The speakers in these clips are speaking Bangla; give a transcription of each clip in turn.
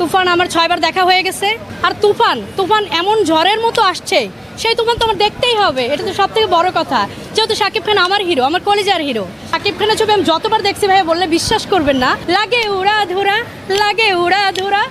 তুফান, আমার ছয়বার দেখা হয়ে গেছে। আর তুফান তুফান এমন ঝড়ের মতো আসছে, সেই তুফান তো আমার দেখতেই হবে, এটা তো সব থেকে বড় কথা। যেহেতু শাকিব খান আমার হিরো আমার কলেজার হিরো শাকিব খানের ছবি আমি যতবার দেখছি ভাই বললে বিশ্বাস করবেন না। লাগে উড়া ধুরা, লাগে উড়া ধুরা,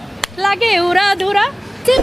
লাগে উড়া ধুরা।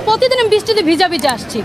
প্রতিদিন আমি বৃষ্টিতে ভিজা ভিজা আসছি।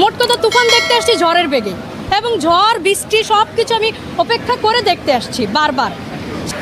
মোট কথা তুফান দেখতে আসছি ঝড়ের বেগে। এবং ঝড়, বৃষ্টি সব কিছু আমি অপেক্ষা করে দেখতে আসছি বারবার।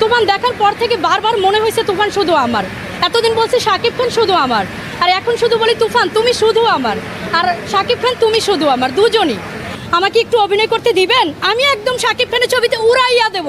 তুফান দেখার পর থেকে বারবার মনে হয়েছে তুফান শুধু আমার। এতদিন বলছি শাকিব খান শুধু আমার। আর এখন শুধু বলি তুফান, তুমি শুধু আমার। আর শাকিব খান, তুমি শুধু আমার, দুজনই। আমাকে একটু অভিনয় করতে দিবেন? আমি একদম শাকিব খানের ছবিতে উড়াইয়া দেব।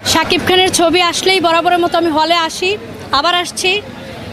শাকিব খানের ছবি আসলেই বরাবরের মতো আমি হলে আসি। আবার আসছি।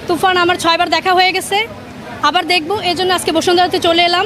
তুফান, আমার ছয়বার দেখা হয়ে গেছে। আবার দেখব। এই আজকে বসুন্ধরাতে চলে এলাম।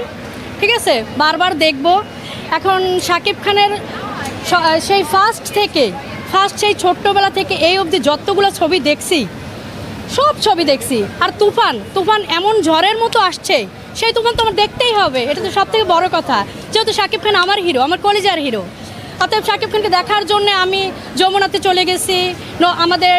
ঠিক আছে? বারবার দেখব। এখন শাকিব খানের সেই ফার্স্ট থেকে ফার্স্ট সেই ছোট্টবেলা থেকে এই অবধি যতগুলো ছবি দেখছি, সব ছবি দেখছি। আর তুফান তুফান এমন ঝড়ের মতো আসছে, সেই তুফান তো আমার দেখতেই হবে। এটা তো সব থেকে বড় কথা। যেহেতু শাকিব খান আমার হিরো আমার কলেজার হিরো অতএব শাকিব খানকে দেখার জন্য আমি যমুনাতে চলে গেছি। আমাদের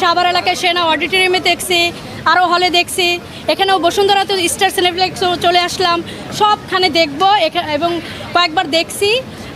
সাভার এলাকায় সেনা অডিটোরিয়ামে দেখছি। আরও হলে দেখছি। এখানেও বসুন্ধরাতে স্টার সিনেপ্লেক্স চলে আসলাম। সবখানে দেখব। এবং কয়েকবার দেখছি।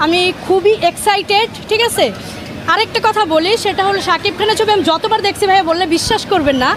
আমি খুবই এক্সাইটেড ঠিক আছে? আরেকটা কথা বলি, সেটা হলো সাকিব খানের ছবি আমি যতবার দেখছি ভাইয়া, বললে বিশ্বাস করবেন না।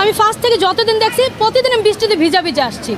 আমি ফার্স্ট থেকে যতদিন দেখছি প্রতিদিন আমি বৃষ্টিতে ভিজা ভিজা আসছি।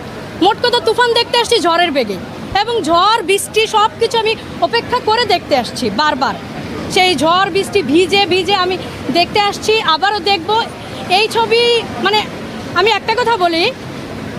মোট কথা তুফান দেখতে আসছি ঝড়ের বেগে। এবং ঝড়, বৃষ্টি সব কিছু আমি অপেক্ষা করে দেখতে আসছি বারবার। সেই ঝড়, বৃষ্টি ভিজে ভিজে আমি দেখতে আসছি। আবারও দেখব। এই ছবি মানে আমি একটা কথা বলি,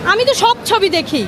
আমি তো সব ছবি দেখি।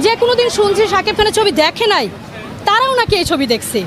যে কোনো দিন শুনছি শাকিব খানের ছবি দেখে নাই, তারাও নাকি এই ছবি দেখছে।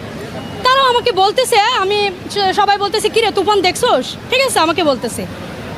তারাও আমাকে বলতেছে, আমি সবাই বলতেছে কিরে তুফান দেখছোস? ঠিক আছে, আমাকে বলতেছে।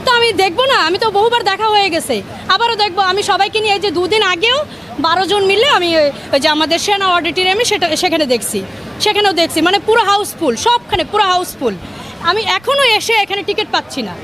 তো আমি দেখব না, আমি তো বহুবার দেখা হয়ে গেছে। আবারও দেখব, আমি সবাইকে নিয়ে এই যে দুদিন আগেও বারো জন মিলে আমি ওই- যে আমাদের সেনা অডিটোরিয়ামে সেটা, সেখানে দেখছি। সেখানেও দেখছি মানে পুরো হাউসফুল সবখানে পুরো হাউসফুল আমি এখনও এসে এখানে টিকিট পাচ্ছি না।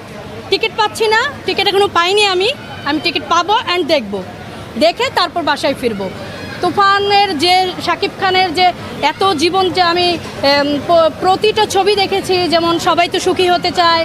টিকিট পাচ্ছি না, টিকিট এখনও পাইনি আমি। আমি টিকিট পাবো অ্যান্ড দেখব। দেখে তারপর বাসায় ফিরবো। তুফানের যে, শাকিব খানের যে, এত জীবন যে আমি প্রতিটা ছবি দেখেছি, যেমন সবাই তো সুখী হতে চায়,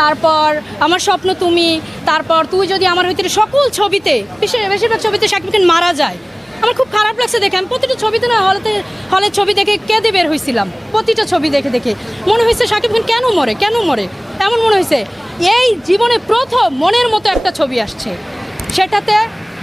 তারপর আমার স্বপ্ন তুমি, তারপর তুই যদি আমার হইতে সকল ছবিতে বেশিরভাগ ছবিতে শাকিব খান মারা যায়, আমার খুব খারাপ লাগছে দেখে। আমি প্রতিটা ছবিতে না, হলেতে, হলের ছবি দেখে কেঁদে বের হয়েছিলাম প্রতিটা ছবি দেখে দেখে। মনে হয়েছে শাকিব খান কেন মরে কেন মরে? এমন মনে হয়েছে এই জীবনে প্রথম মনের মতো একটা ছবি আসছে। সেটাতে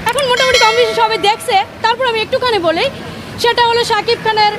এখন মোটামুটি কম বেশি সবাই দেখছে। তারপর আমি একটুখানি বলি, সেটা হলো শাকিব খানের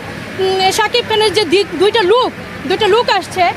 শাকিব খানের যে দি- দুইটা লুক দুইটা লুক আসছে,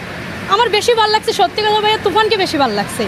আমার বেশি ভালো লাগছে সত্যি কথা ভাইয়া তুফানকে বেশি ভালো লাগছে।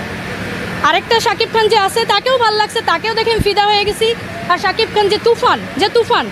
আরেকটা শাকিব খান যে আছে, তাকেও ভালো লাগছে, তাকেও দেখে আমি ফিদা হয়ে গেছি। আর শাকিব খান যে তুফান যে তুফান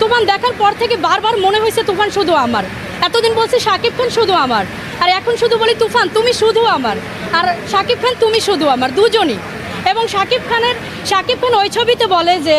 তুফান দেখার পর থেকে বারবার মনে হয়েছে তুফান শুধু আমার। এতদিন বলছি শাকিব খান শুধু আমার। আর এখন শুধু বলি তুফান, তুমি শুধু আমার। আর শাকিব খান, তুমি শুধু আমার, দুজনই। এবং শাকিব খানের, শাকিব খান ওই ছবিতে বলে যে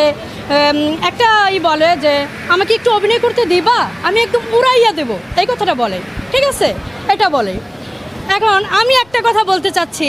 একটা ই বলে যে, আমাকে একটু অভিনয় করতে দিবা? আমি একদম উড়াইয়া দেবো। এই কথাটা বলে, ঠিক আছে? এটা বলে। এখন আমি একটা কথা বলতে চাচ্ছি,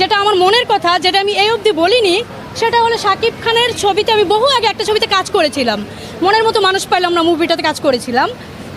যেটা আমার মনের কথা, যেটা আমি এই অবধি বলিনি, সেটা হলো শাকিব খানের ছবিতে আমি বহু আগে একটা ছবিতে কাজ করেছিলাম। মনের মতো মানুষ পাইলাম না মুভিটাতে কাজ করেছিলাম।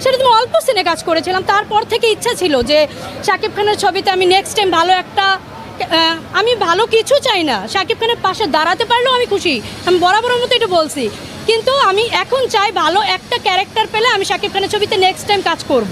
সেটা তুমি অল্প সিনে কাজ করেছিলাম। তারপর থেকে ইচ্ছা ছিল যে শাকিব খানের ছবিতে আমি নেক্সট টাইম ভালো একটা আমি ভালো কিছু চাই না। শাকিব খানের পাশে দাঁড়াতে পারলেও আমি খুশি। আমি বরাবরের মতো এটা বলছি। কিন্তু আমি এখন চাই ভালো একটা ক্যারেক্টার পেলে আমি শাকিব খানের ছবিতে নেক্সট টাইম কাজ করব।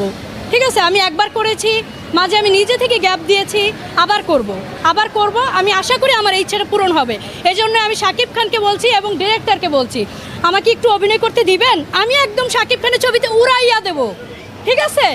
ঠিক আছে, আমি একবার করেছি, মাঝে আমি নিজে থেকে গ্যাপ দিয়েছি, আবার করব। আবার করব, আমি আশা করি আমার ইচ্ছাটা পূরণ হবে। এই জন্য আমি শাকিব খানকে বলছি এবং ডিরেক্টরকে বলছি, আমাকে একটু অভিনয় করতে দিবেন? আমি একদম শাকিব খানের ছবিতে উড়াইয়া দেব, ঠিক আছে?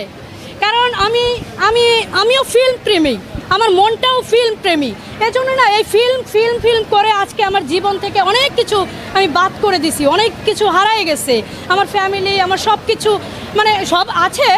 কারণ আমি আমি, আমিও ফিল্ম প্রেমী, আমার মনটাও ফিল্ম প্রেমী। এজন্য না, এই ফিল্ম ফিল্ম ফিল্ম করে আজকে আমার জীবন থেকে অনেক কিছু আমি বাদ করে দিছি, অনেক কিছু হারায় গেছে। আমার ফ্যামিলি আমার সব কিছু মানে সব আছে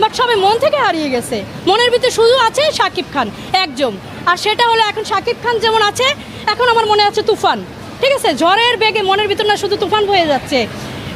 বাট সবাই মন থেকে হারিয়ে গেছে। মনের ভিতরে শুধু আছে শাকিব খান একজন আর সেটা হলো এখন শাকিব খান যেমন আছে, এখন আমার মনে আছে তুফান। ঠিক আছে? ঝড়ের বেগে মনের ভিতর না শুধু তুফান হয়ে যাচ্ছে।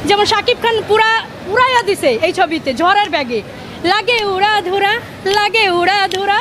যেমন শাকিব খান পুরা উড়াইয়া দিছে এই ছবিতে, ঝড়ের ব্যাগে লাগে উড়া ধুরা, লাগে উড়া ধুরা,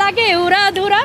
লাগে উড়া ধুরা।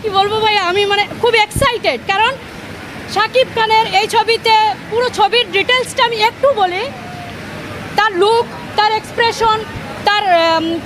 কি বলব ভাই, আমি মানে খুব এক্সাইটেড কারণ শাকিব খানের এই ছবিতে পুরো ছবির ডিটেলসটা আমি একটু বলি। তার লুক তার এক্সপ্রেশন তার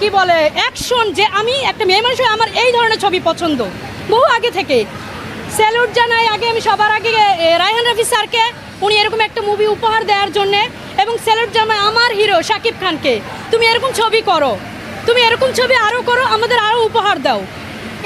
কি বলে অ্যাকশন যে আমি একটা মেয়ে মানুষ আমার এই ধরনের ছবি পছন্দ। বহু আগে থেকে। স্যালুট জানাই, আগে আমি সবার আগে রায়হান রাফি স্যারকে, উনি এরকম একটা মুভি উপহার দেওয়ার জন্যে, এবং স্যালুট জানাই আমার হিরো শাকিব খানকে, তুমি এরকম ছবি করো, তুমি এরকম ছবি আরও করো, আমাদের আরও উপহার দাও।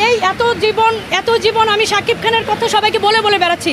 এই এত জীবন এত জীবন আমি শাকিব খানের কথা সবাইকে বলে বলে বেড়াচ্ছি।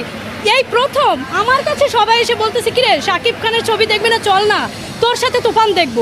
এই প্রথম, আমার কাছে সবাই এসে বলতেছে, কিরে, শাকিব খানের ছবি দেখবে না, চল না, তোর সাথে তুফান দেখব।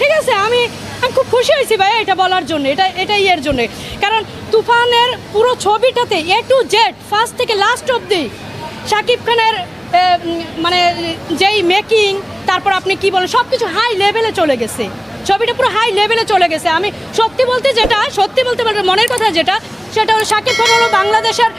ঠিক আছে, আমি আমি খুব খুশি হয়েছি ভাই এটা বলার জন্য, এটা এটা ইয়ের জন্য। কারণ তুফানের পুরো ছবিটাতে এ টু জেড ফার্স্ট থেকে লাস্ট অবধি শাকিব খানের মানে যেই মেকিং তারপর আপনি কি বলেন সব কিছু হাই লেভেলে চলে গেছে। ছবিটা পুরো হাই লেভেলে চলে গেছে। আমি সত্যি বলতে যেটা, সত্যি বলতে বলতে মনের কথা যেটা, সেটা হলো শাকিব খান হলো বাংলাদেশের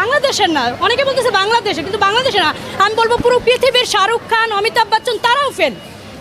বাংলাদেশের না, অনেকে বলতেছে বাংলাদেশের কিন্তু বাংলাদেশের না। আমি বলব পুরো পৃথিবীর শাহরুখ খান, অমিতাভ বচ্চন, তারাও ফেল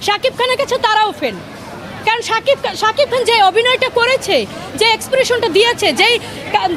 শাকিব খানের কাছে তারাও ফেল কারণ শাকিব শাকিব খান যে অভিনয়টা করেছে, যে এক্সপ্রেশনটা দিয়েছে, যেই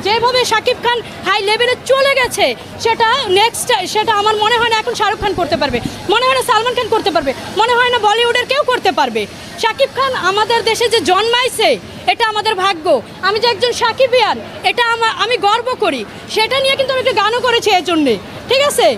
যেভাবে শাকিব খান হাই লেভেলে চলে গেছে, সেটা নেক্সট সেটা আমার মনে হয় না এখন শাহরুখ খান করতে পারবে। মনে হয় না সালমান খান করতে পারবে। মনে হয় না বলিউডের কেউ করতে পারবে। শাকিব খান আমাদের দেশে যে জন্মাইছে, এটা আমাদের ভাগ্য। আমি যে একজন সাকিবিয়ান এটা আমার আমি গর্ব করি। সেটা নিয়ে কিন্তু আমি একটা গানও করেছি এর জন্যে ঠিক আছে?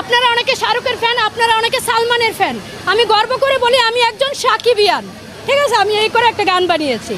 আপনারা অনেকে শাহরুখের ফ্যান আপনারা অনেকে সালমানের ফ্যান আমি গর্ব করে বলি, আমি একজন সাকিবিয়ান। ঠিক আছে, আমি এই করে একটা গান বানিয়েছি।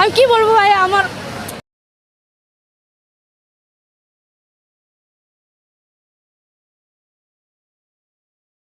আমি কি বলব ভাই, আমার